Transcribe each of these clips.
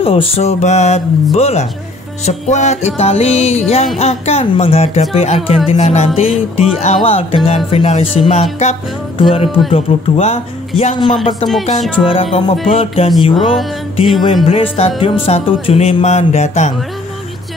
Halo Sobat Bola Skuad Itali yang akan menghadapi Argentina nanti di awal dengan finalisima Cup 2022 yang mempertemukan juara Comebol dan Euro di Wembley Stadium 1 Juni mendatang.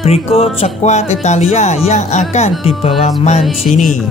Berikut skuad Italia yang akan dibawa Mancini.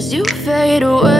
As you fade away.